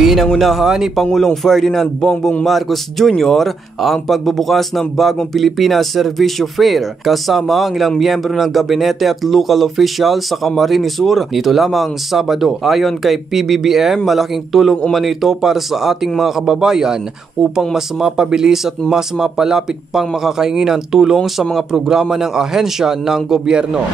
Pinangunahan ni Pangulong Ferdinand Bongbong Marcos Jr. ang pagbubukas ng bagong Pilipinas Servisyo Fair kasama ang ilang miyembro ng gabinete at local official sa Camarines Sur nito lamang Sabado. Ayon kay PBBM, malaking tulong umano ito para sa ating mga kababayan upang mas mapabilis at mas mapalapit pang makakahingi ng tulong sa mga programa ng ahensya ng gobyerno.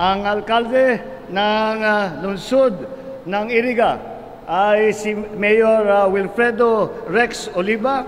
Ang alkalde ng uh, lungsod ng Iriga ay si Mayor uh, Wilfredo Rex Oliva.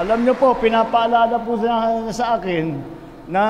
Alam niyo po, pinapaalala po sa, sa akin na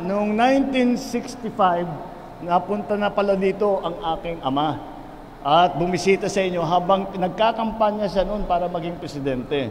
noong 1965, napunta na pala dito ang aking ama at bumisita sa inyo habang nagkakampanya siya noon para maging presidente.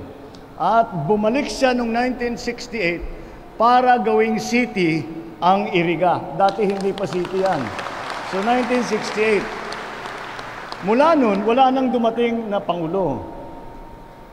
At bumalik siya noong 1968 para gawing city ang Iriga. Dati hindi pa city yan. So 1968. Mula noon, wala nang dumating na Pangulo.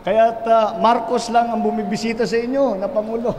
Kaya uh, Marcos lang ang bumibisita sa inyo na Pangulo.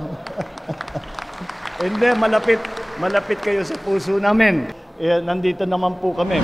Hindi, malapit, malapit kayo sa puso namin. Eh, nandito naman po kami.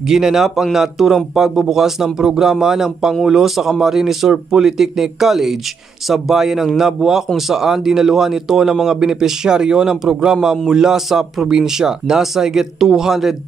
Ginanap ang naturang pagbubukas ng programa ng Pangulo sa Camarines Sur Polytechnic College sa bayan ng Nabwa kung saan dinaluhan ito ng mga benepisyaryo ng programa mula sa probinsya. Nasa higit 200,000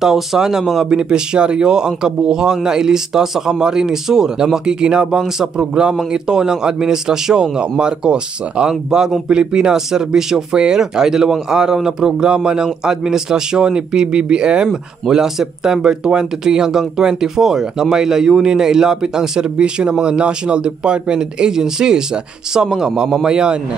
ang mga benepisyaryo ang kabuuhang nailista sa Camarines Sur na makikinabang sa programang ito ng Administrasyong Marcos. Ang bagong Pilipinas Servisyo Fair ay dalawang araw na programa ng administrasyon ni PBBM mula September 23 23 hanggang 24 na may layunin na ilapit ang serbisyo ng mga national department and agencies sa mga mamamayan.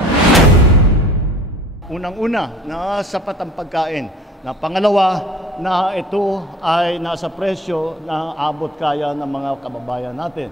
Unang-una, na sapat ang pagkain. Na pangalawa, na ito ay nasa presyo na abot kaya ng mga kababayan natin.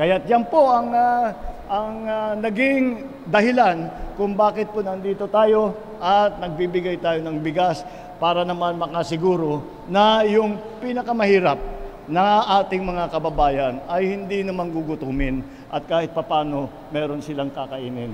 Kaya yan po ang, uh, ang uh, naging dahilan kung bakit po nandito tayo at nagbibigay tayo ng bigas para naman makasiguro na yung pinakamahirap na ating mga kababayan ay hindi naman gugutumin at kahit papano meron silang kakainin.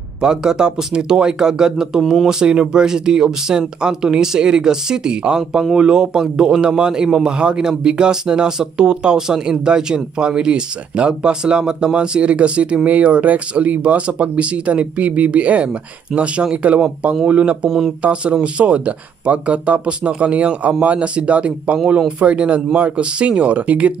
Pagkatapos nito ay kaagad na tumungo sa University of St. Anthony sa Iriga City ang Pangulo pang doon naman ay mamahagi ng bigas na nasa 2,000 indigent families. Nagpasalamat naman si Iriga City Mayor Rex Oliva sa pagbisita ni PBBM na siyang ikalawang Pangulo na pumunta sa lungsod pagkatapos ng kaniyang ama na si dating Pangulong Ferdinand Marcos Sr. higit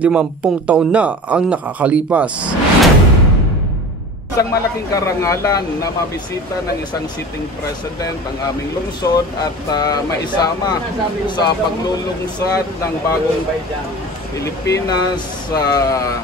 50 taon na ang nakakalipas. Isang malaking karangalan na mabisita ng isang sitting president ang aming lungsod at uh, maisama sa paglulungsad ng bagong Pilipinas uh,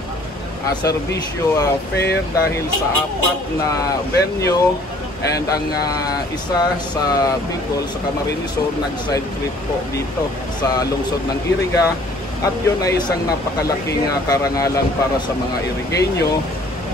uh, Servisyo uh, Fair dahil sa apat na venue and ang uh, isa sa Bicol sa Camarines Sur nag-side trip po dito sa lungsod ng Iriga. At yun ay isang napakalaking uh, karangalan para sa mga Irigenyo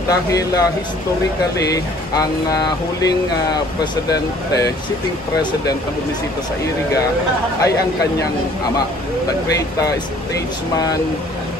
dahil uh, historically ang uh, huling uh, presidente, sitting president na bumisita sa Iriga ay ang kanyang ama, the great uh, statesman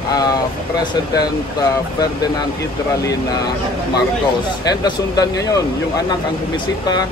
uh, President uh, Ferdinand Hidralina Marcos. And nasundan ngayon, yung anak ang bumisita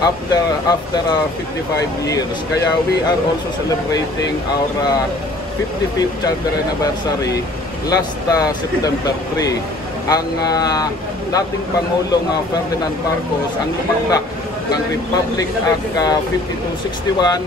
after after uh, 55 years. Kaya we are also celebrating our uh, 55th chapter anniversary last uh, September 3 ang uh, dating Pangulong uh, Ferdinand Marcos ang lumagda ng Republic Act uh, 5261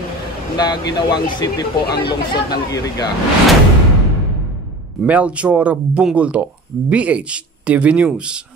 na ginawang city po ang lungsod ng Iriga. Melchor Bungulto, BH TV News.